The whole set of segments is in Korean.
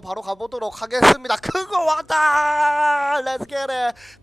바로 가보도록 하겠습니다. 그거 왔다! 렛츠 겟잇!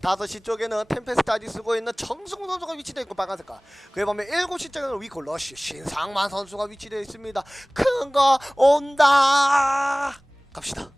5시 쪽에는 템페스타지 쓰고 있는 정승우 선수가 위치되어 있고 빨간 색깔 그에 반면 7시 쪽에는 위코 러쉬 신상만 선수가 위치되어 있습니다. 큰 거 온다! 갑시다.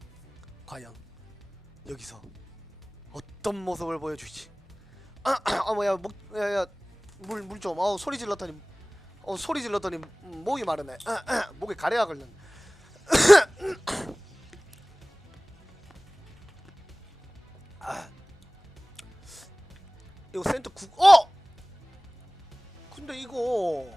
과연 여기서 어떤 모습을 보여주지? 아 뭐야 목 야 야 물 물 좀 어 소리 질렀더니 어 소리 질렀더니 음, 목이 마르네 목에 가래가 걸렸네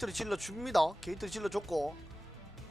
게이트를 질러 줍니다. 게이트를 질러 줬고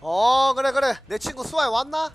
어 그래 그래 내 친구 수아에 왔나?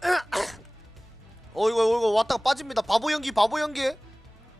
어 이거 이거 왔다가 빠집니다. 바보 연기 바보 연기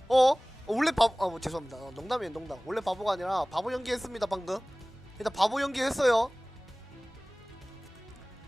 어 원래 바보 아 뭐, 죄송합니다. 어, 농담이에요 농담. 원래 바보가 아니라 바보 연기 했습니다 방금. 일단 바보 연기 했어요.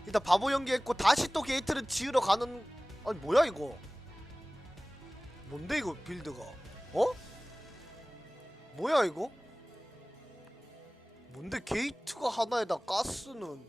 일단 바보 연기했고 다시 또 게이트를 지으러 가는 아니 뭐야 이거 뭔데 이거 빌드가 어? 뭐야 이거 뭔데 게이트가 하나에다 가스는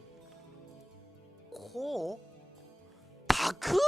코? 다크?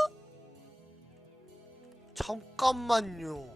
잠깐만요.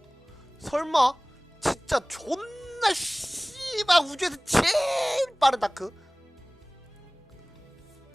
설마 진짜 존나 씨발 우주에서 제일 빠른 다크?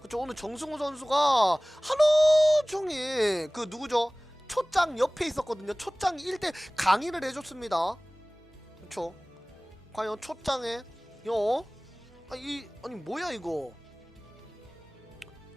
그쵸 오늘 정승우 선수가 하루 종일 그 누구죠? 초장 옆에 있었거든요. 초장 1대 강의를 해줬습니다. 그쵸? 과연 초장에 요 아, 이 아니 뭐야 이거?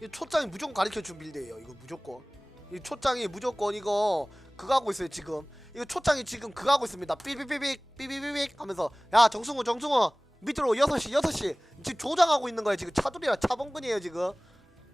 이 초장이 무조건 가르쳐준 빌드예요 이거 무조건. 이 초장이 무조건 이거 그거 하고 있어요 지금. 이거 초장이 지금 그거 하고 있습니다. 삐삐삐삐 삐삐삐삐 하면서. 야 정승우 정승우. 밑으로 6시 6시. 지금 조장하고 있는 거야 지금. 차돌이랑 차범근이에요 지금.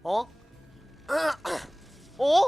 어? 어?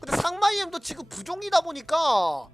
근데 상마이엠도 지금 부종이다 보니까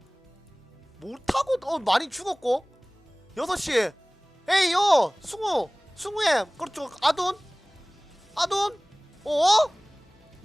못하고 어 많이 죽었고. 6시. 에이 요 승우 승우엠 그렇죠. 아돈? 아돈? 어?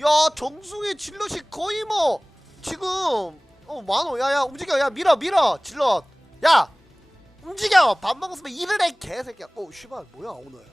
야 정승우의 질럿이 거의 뭐 지금 어 많어 야야 움직여. 야 밀어 밀어. 질럿. 야 움직여. 밥 먹었으면 일을 해 개새끼야. 어 씨발 뭐야 오늘.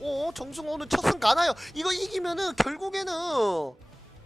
어 정승우 오늘 첫승 가나요? 이거 이기면은 결국에는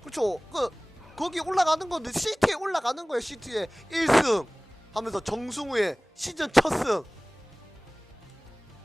그렇죠. 그 거기 올라가는 건데 시티에 올라가는 거예요 시티에. 1승 하면서 정승우의 시즌 첫승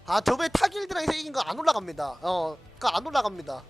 아 저번에 타길드랑에서 이긴 거 안 올라갑니다. 어 그거 안 올라갑니다.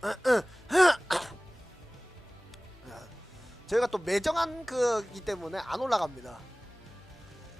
저희가 또 매정한 그기 때문에 안 올라갑니다.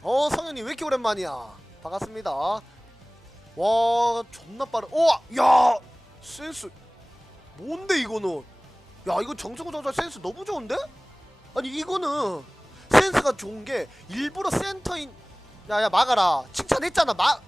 어 성현이 왜 이렇게 오랜만이야? 반갑습니다. 와 존나 빠르 어야 센스. 뭔데 이거는? 야 이거 정승우 센스 너무 좋은데? 아니 이거는 센스가 좋은 게 일부러 센터인 야야 막아라. 칭찬했잖아. 막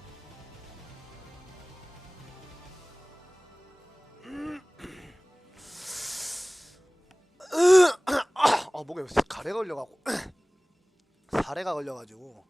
목에 가래 걸려가고 사례가 걸려가지고.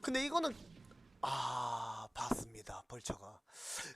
근데 이거는 아 봤습니다 벌처가.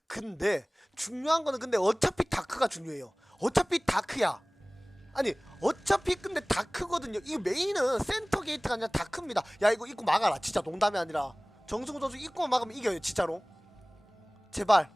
근데 중요한 거는 근데 어차피 다크가 중요해요. 어차피 다크야. 아니 어차피 근데 다크거든요. 이 메인은 센터 게이트가 아니라 다크입니다. 야 이거 입고 막아라. 진짜 농담이 아니라. 정승우 선수 입고만 막으면 이겨요 진짜로. 제발.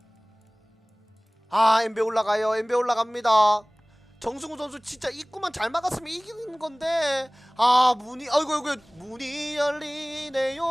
아 엠베 올라가요. 엠베 올라갑니다 정승우 선수 진짜 입구만 잘 막았으면 이기는 건데. 아 문이 아이고 아이고 문이 열리네요.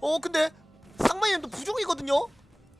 어 근데 상마이엠도 부종이거든요?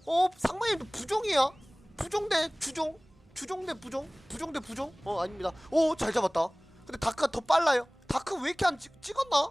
어 상마이엠도 부종이야? 부종 대 주종? 주종 대 부종? 부종 대 부종? 어 아닙니다. 오 잘 잡았다. 근데 다크가 더 빨라요? 다크 왜 이렇게 안 찍, 찍었나?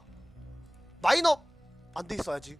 마인업 안돼 있어야지.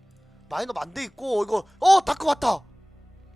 마인업 안돼 있고 이거 어 다크 왔다!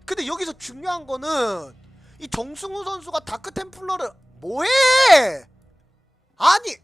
근데 여기서 중요한 거는 이 정승우 선수가 다크 템플러를 뭐해? 아니.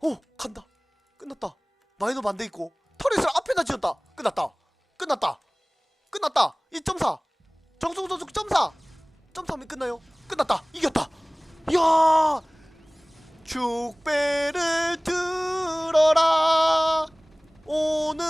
오 간다. 끝났다. 마이너브 안돼 있고 터렛을 앞에다 지었다. 끝났다. 끝났다. 끝났다. 2.4. 정승우 선수 0.4. 0.3이 끝나요. 끝났다. 이겼다. 야. 축배를 들어라. 오늘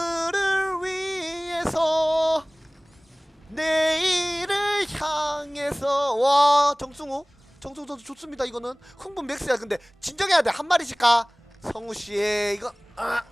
정승우 정승우 선수 좋습니다 이거는. 흥분 맥스야. 근데 진정해야 돼. 한 마리씩 가. 성우 씨 이거 아,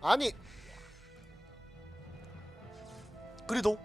아니. 그래도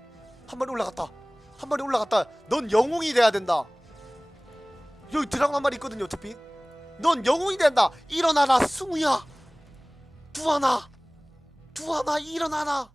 한 마리 올라갔다. 한 마리 올라갔다. 넌 영웅이 돼야 된다. 여기 드라곤 한 마리 있거든요 어차피. 넌 영웅이 된다. 일어나라 승우야. 두하나. 두하나 일어나라.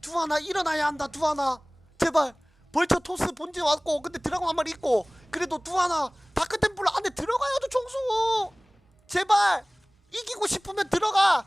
두하나 일어나야 한다 두하나. 제발. 벌처 토스 본진 왔고 근데 드라곤 한 마리 있고 그래도 두하나 다크템플러 안에 들어가야죠 정승우 제발 이기고 싶으면 들어가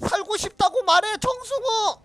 살고 싶다고 말해 정승우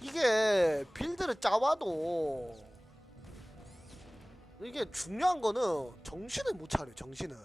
이게 빌드를 짜와도 이게 중요한 거는 정신을 못 차려 정신을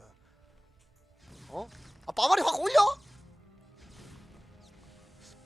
어? 아 빠마리 확 올려?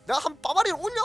내가 한 빠마리를 올려?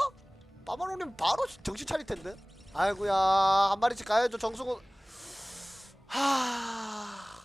올리면 바로 정신 차릴 텐데. 아이고야 한 마리씩 가야죠 정승우 하...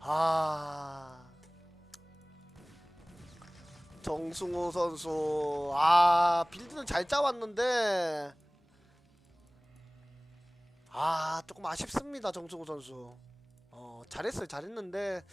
아... 정승우 선수 아 빌드는 잘 짜왔는데. 아 조금 아쉽습니다 정승우 선수. 어 잘했어요 잘했는데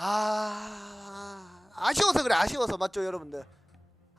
아 아쉬워서 그래 아쉬워서. 맞죠 여러분들?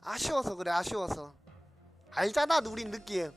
아쉬워서 그래 아쉬워서. 알잖아 우린 느낌.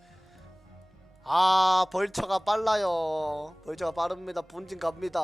아 벌처가 빨라요. 벌처가 빠릅니다. 본진 갑니다.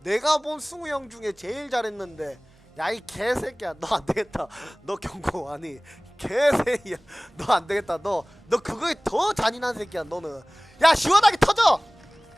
내가 본 승우 형 중에 제일 잘했는데 야 이 개새끼야. 너 안되겠다. 너 경고 아니 개새끼야. 너 안되겠다. 너 너 그거에 더 잔인한 새끼야 너는. 야 시원하게 터져!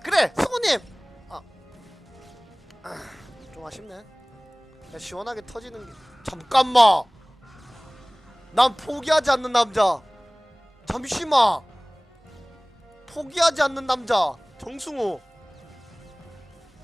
그래 승우님! 아, 아, 좀 아쉽네. 야 시원하게 터지는 게. 잠깐만! 난 포기하지 않는 남자. 잠시만! 포기하지 않는 남자. 정승우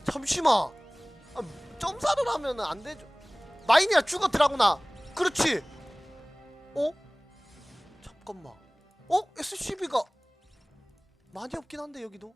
잠시만! 아, 점사를 하면은 안 되죠. 마인이야 죽어 드라구나. 그렇지! 어? 잠깐만. 어? SCB가 많이 없긴 한데 여기도?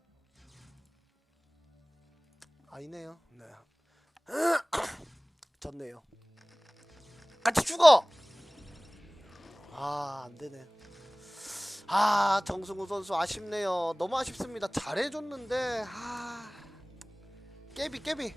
아니네요. 네 졌네요. 같이 죽어! 아 안되네. 아 정승우 선수 아쉽네요. 너무 아쉽습니다. 잘해줬는데 아 깨비 깨비.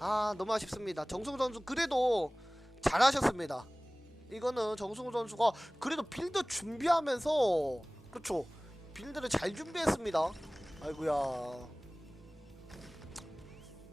아 너무 아쉽습니다. 정승우 선수 그래도 잘하셨습니다. 이거는 정승우 선수가 그래도 빌드 준비하면서 그렇죠. 빌드를 잘 준비했습니다. 아이구야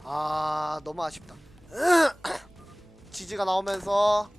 아 너무 아쉽다. 지지가 나오면서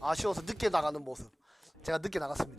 아쉬워서 늦게 나가는 모습. 제가 늦게 나갔습니다